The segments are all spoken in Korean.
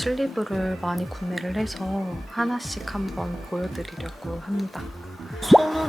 슬리브를 많이 구매를 해서 하나씩 한번 보여드리려고 합니다.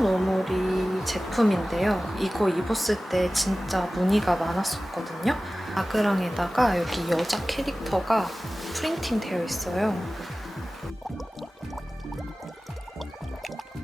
오모리 제품인데요. 이거 입었을 때 진짜 무늬가 많았었거든요. 아그랑에다가 여기 여자 캐릭터가 프린팅 되어 있어요.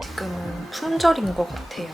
지금은 품절인 것 같아요.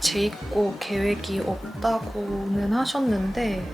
재입고 계획이 없다고는 하셨는데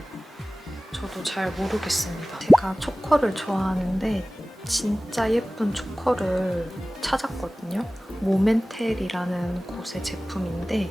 저도 잘 모르겠습니다. 제가 초커를 좋아하는데 진짜 예쁜 초커를 찾았거든요. 모멘텔이라는 곳의 제품인데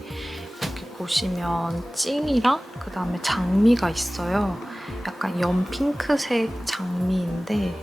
여기 보시면 찡이랑 그 다음에 장미가 있어요. 약간 연 핑크색 장미인데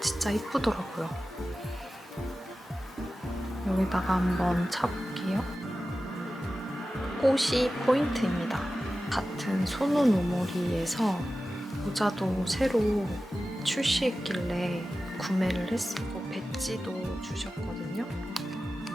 진짜 예쁘더라고요. 여기다가 한번 차볼게요. 꽃이 포인트입니다. 같은 손운 오모리에서 모자도 새로 출시했길래 구매를 했었고 배지도 주셨거든요.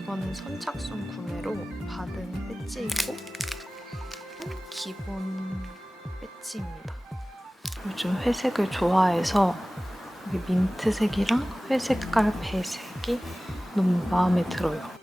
이거는 선착순 구매로 받은 배지이고 기본 배지입니다. 요즘 회색을 좋아해서 민트색이랑 회색깔 배색이 너무 마음에 들어요.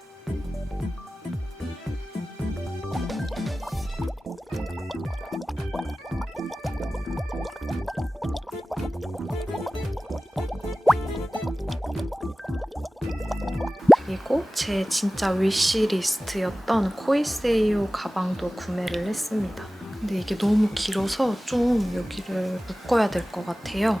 그리고 제 진짜 위시리스트였던 코이세이오 가방도 구매를 했습니다. 근데 이게 너무 길어서 좀 여기를 묶어야 될 것 같아요.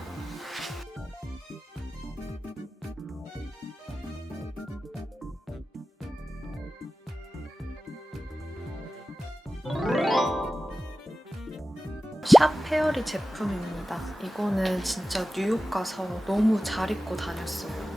샵 페어리 제품입니다. 이거는 진짜 뉴욕 가서 너무 잘 입고 다녔어요.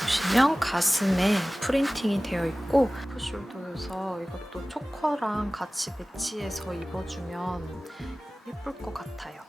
보시면 가슴에 프린팅이 되어 있고 풋숄더여서 이것도 초커랑 같이 매치해서 입어주면 예쁠 것 같아요.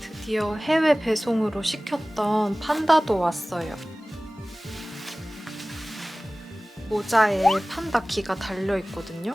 드디어 해외 배송으로 시켰던 판다도 왔어요. 모자에 판다 귀가 달려 있거든요.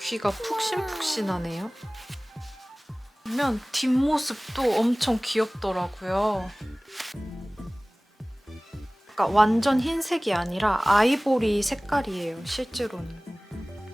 귀가 푹신푹신하네요. 보면 뒷모습도 엄청 귀엽더라고요. 그러니까 완전 흰색이 아니라 아이보리 색깔이에요, 실제로는.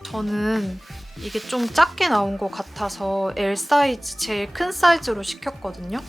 저는 이게 좀 작게 나온 것 같아서 L 사이즈, 제일 큰 사이즈로 시켰거든요.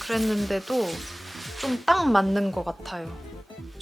그랬는데도 좀 딱 맞는 것 같아요.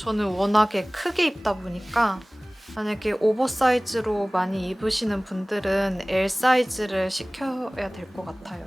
저는 워낙에 크게 입다 보니까 만약에 오버사이즈로 많이 입으시는 분들은 L 사이즈를 시켜야 될 것 같아요.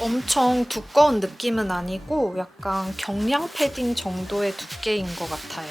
엄청 두꺼운 느낌은 아니고 약간 경량 패딩 정도의 두께인 것 같아요.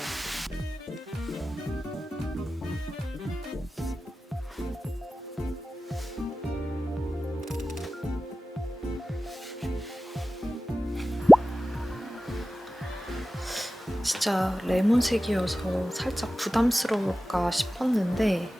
진짜 레몬색이어서 살짝 부담스러울까 싶었는데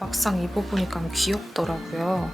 막상 입어보니까 귀엽더라고요.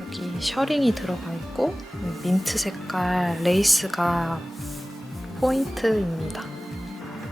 여기 셔링이 들어가 있고 민트 색깔 레이스가 포인트입니다.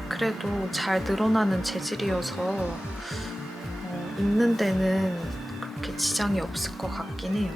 그래도 잘 늘어나는 재질이어서 어, 입는 데는 그렇게 지장이 없을 것 같긴 해요.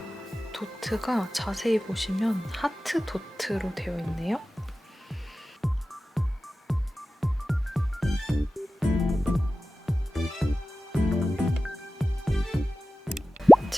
도트가 자세히 보시면 하트 도트로 되어 있네요.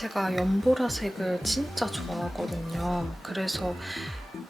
제가 연보라색을 진짜 좋아하거든요. 그래서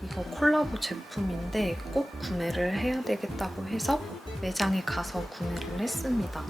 이거 콜라보 제품인데 꼭 구매를 해야 되겠다고 해서 매장에 가서 구매를 했습니다.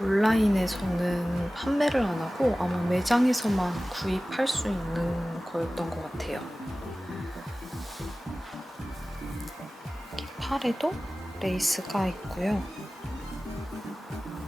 온라인에서는 판매를 안 하고 아마 매장에서만 구입할 수 있는 거였던 것 같아요. 이렇게 팔에도 레이스가 있고요.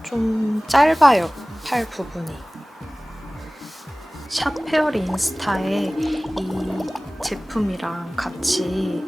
좀 짧아요, 팔 부분이. 샵 페어리 인스타에 이 제품이랑 같이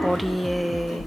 머리에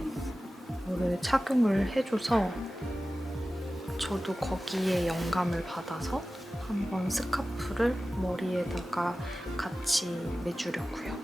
뭐를 착용을 해줘서 저도 거기에 영감을 받아서 한번 스카프를 머리에다가 같이 매주려고요.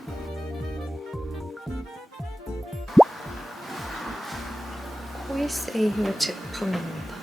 코이스에이의 제품입니다.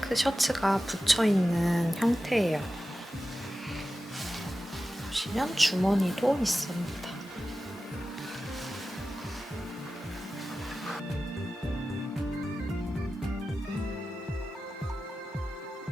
그 셔츠가 붙여있는 형태예요. 보시면 주머니도 있습니다.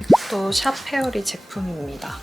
이것도 샵페어리 제품입니다.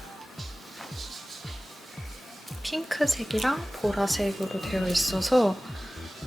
핑크색이랑 보라색으로 되어 있어서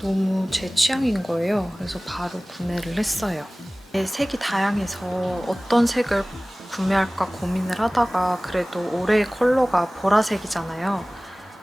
너무 제 취향인 거예요. 그래서 바로 구매를 했어요. 네, 색이 다양해서 어떤 색을 구매할까 고민을 하다가 그래도 올해의 컬러가 보라색이잖아요.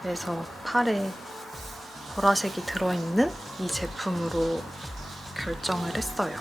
그래서 팔에 보라색이 들어있는 이 제품으로 결정을 했어요.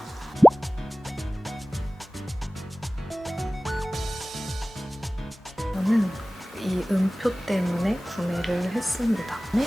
저는 이 음표 때문에 구매를 했습니다. 네,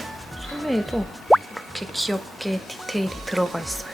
소매에도 이렇게 귀엽게 디테일이 들어가 있어요.